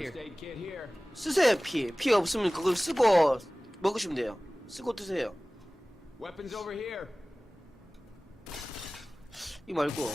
Here. 쓰세요 피. 피 없으면 그걸 쓰고 먹으시면 돼요. 쓰고 드세요. Weapons over here. 이 말고.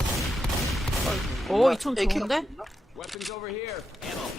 오, 이총 AK 가 좋은데? Weapons over here. Ammo.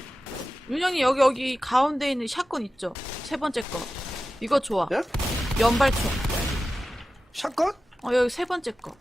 윤영이 여기 여기 가운데 있는 샷건 있죠? 세 번째 거. 이거 좋아. 예? 연발총. 샷건? 어 여기 세 번째 거.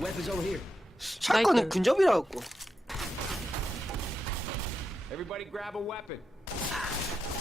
Weapons over here. 샷건은 라이트. 근접이라 갖고. Everybody grab a weapon.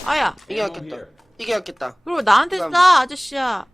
아야. 이게 Ammo 낫겠다. here. 이게 낫겠다. 그리고 나한테 그다음- 쏴 아저씨야.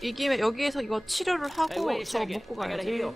이 김에 여기에서 이거 치료를 Hey, 하고 wait a 저거 second. 먹고 I gotta 가야지. heal.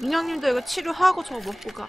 윤영님도 이거 치료하고 저거 먹고 가.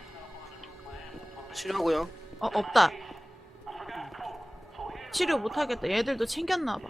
치료하고요. 어 없다. 치료 못하겠다. 얘들도 챙겼나봐.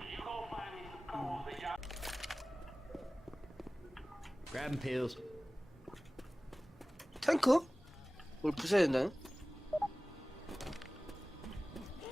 Grabbing pills. 탱크? 뭘 부숴야 된다는?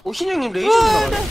오 신영님 레이저 어, 나가네. 네.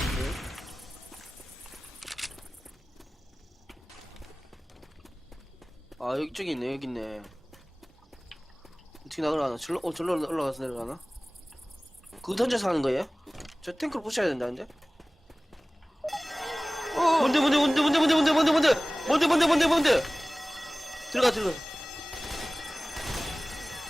아 여기 저기 있네 여기 있네. 어떻게 나가나? 절로 어 절로 올라가서 내려가나? 그거 던져서 하는 거예요? 저 탱크를 부셔야 된다는데? 어, 뭔데 뭔데 뭔데 뭔데 뭔데 뭔데 뭔데 뭔데 뭔데 뭔데 뭔데 뭔데 들어가 들어가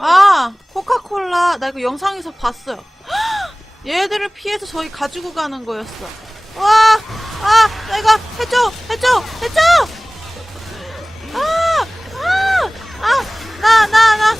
아 코카콜라 나 이거 영상에서 봤어요. 헉! 얘들을 피해서 저기 가지고 가는 거였어. 와, 아, 나 이거 해줘, 해줘, 해줘. 나, 나, 나.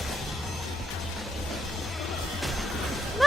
나!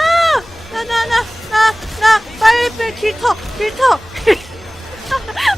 나, 나, 나, 나, 나. 빨리 빨리 길터, 길터.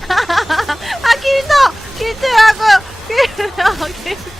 아, 길터! 길트라고! 길터,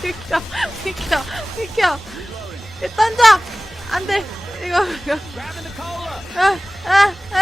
길터, 비켜, 비켜. 던져! 안 돼. 이거, 이거. 아, 아, 에,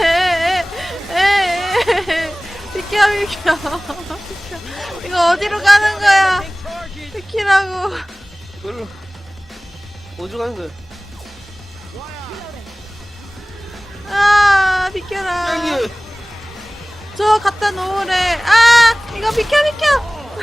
에, 에, 에, 에, 에. 비켜, 비켜. 비켜. 이거 어디로 가는 거야? 비키라고. 그걸로 어디로 가는 거야 아, 비켜라. 여기 저 갖다 놓으래. 아, 이거 비켜, 비켜.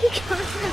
비켜, 비켜.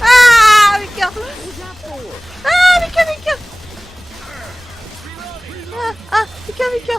아, 비켜. 아, 비켜, 비켜. 아, 아, 비켜, 비켜,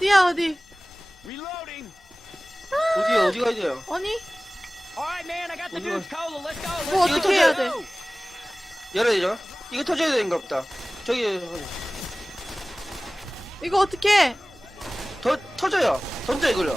어디야, 어디? Reloading. 어디 어디 가야 돼요 아니, All right, man. I got the What's dude's cola. Let's go. 뭐 Let's 어떻게. 해야 돼? 열어야 되죠 이거 터져야 되는가 보다 저기 이거 어떻게 해? 더 터져요 던져 이거요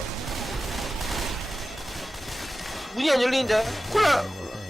문이 안 열리는데 콜라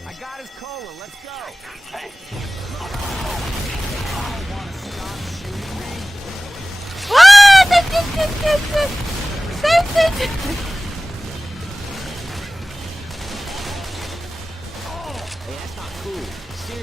I got his cola. Let's go.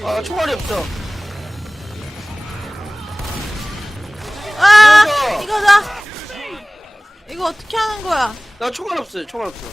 아 총알이 없어 아, 이거. 이거다. 이거 어떻게 하는 거야? 나 총알 없어요 총알 없어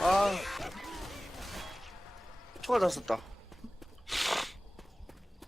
아 총알 다 썼다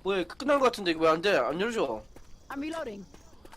뭐야 끝난 거 같은데 이거 왜 안돼 안 열어줘 I'm reloading.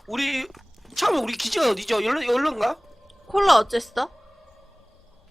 우리 처음에 우리 기지가 어디죠 열려 열른가 콜라 어쨌어?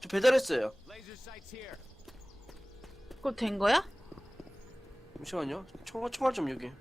저 배달했어요. 그거 된 거야? 잠시만요 총알 총알 좀 여기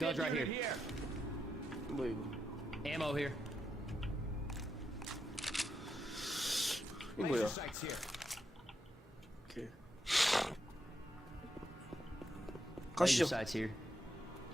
right here. 뭐야 이거 Ammo here. 이거 Laser 뭐야. 오케이 가시죠 sights here.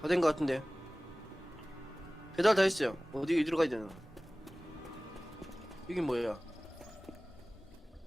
다된거 같은데 배달 다 했어요. 어디 어디로 가야 되나? 이게 뭐야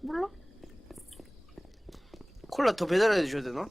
몰라? 콜라 더 배달해 주셔야 되나?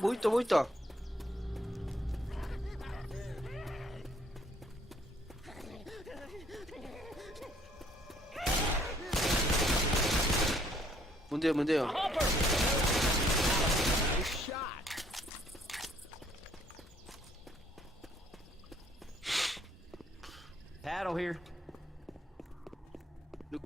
뭐 있다 뭐 있다. 뭔데요 뭔데요 Here.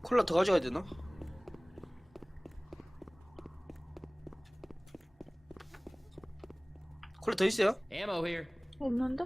콜라 더 가져가야 되나? 콜라 더 있어요? Ammo here. 없는데?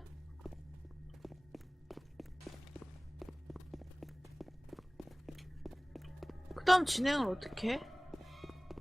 그 다음 진행을 어떻게 해?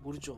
모르죠.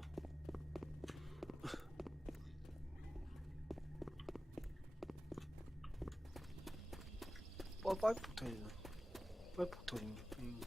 빠 파이프 폭탄이네. 파이프 폭탄이. 음.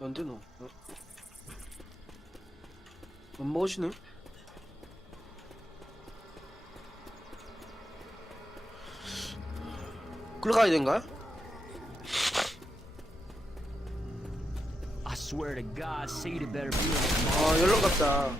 안 되노? 어? 안 먹으시네? 글로 가야 된가요? I swear to God, Seed had better be. 아 연락 같다.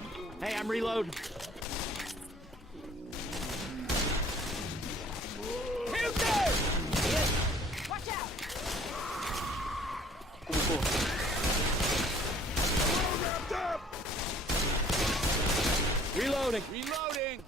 Hey, I'm reloading. Reloading. Reloading.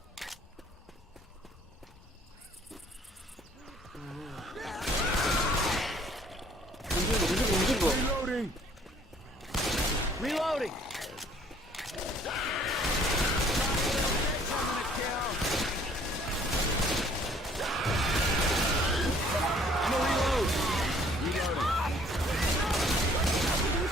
Reloading. Reloading.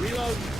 Reload.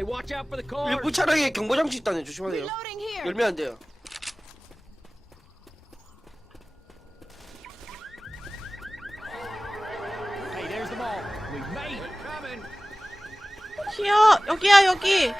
Hey, watch out for the car. 일부 차량에 경보장치 있다네. 조심하세요. Reloading here. 열면 안 돼요. Hey, there's the ball. We made it. Coming. 튀어! 여기야, 여기!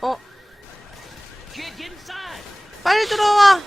어, Kid, get inside. 빨리 들어와!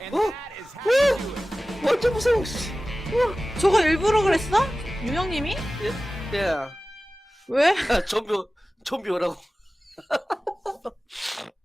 And 어? that is how you do it. 완전 무서워. 씨. 저거 일부러 그랬어? 유형님이? 예. 야, 왜? 야, 좀비, 오- 좀비 오라고.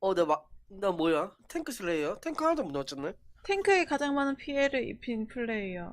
어, 나 막, 나 뭐야? 탱크 슬레이어? 탱크 하나도 못 넣었잖네. 탱크에 가장 많은 피해를 입힌 플레이어.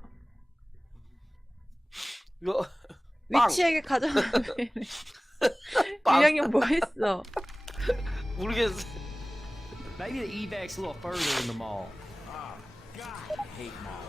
이거 빵. 위치에게 가장 많은 피해를. 빵. 유형님 뭐 했어? 모르겠어. Maybe the evac's a little further in the mall. Oh, God, I hate malls.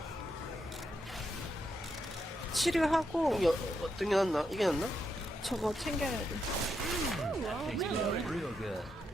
치료하고 이게 어떤 게 낫나? 이게 낫나? 저거 챙겨야 돼.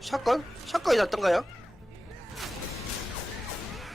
샷건? 샷건이 낫던가요?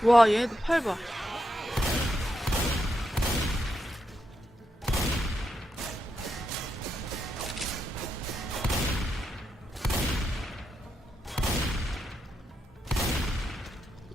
와, 얘네들 팔 봐.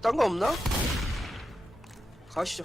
딴 거 없나? 가시죠.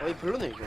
아이 별로네 이거.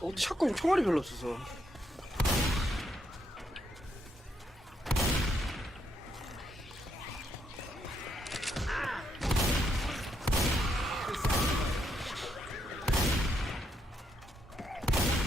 어 근데 샷건 총알이 별로 없어서.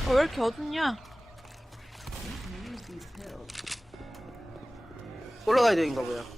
어, 왜 이렇게 어둡냐? 올라가야 되는가 보야.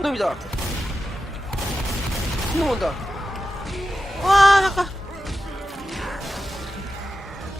큰 놈이다. 큰놈 온다. 와 잠깐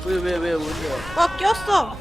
왜 왜 왜 뭔데? 와 꼈어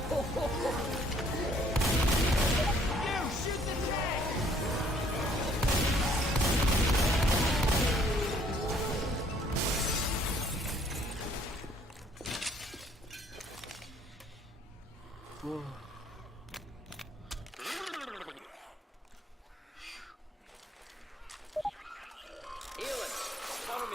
Elan,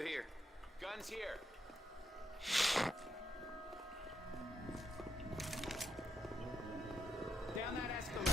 Right through here. Guns here. Down that escalator.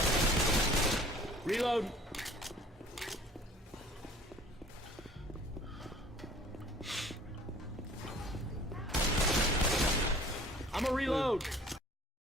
Reload. I'm a reload.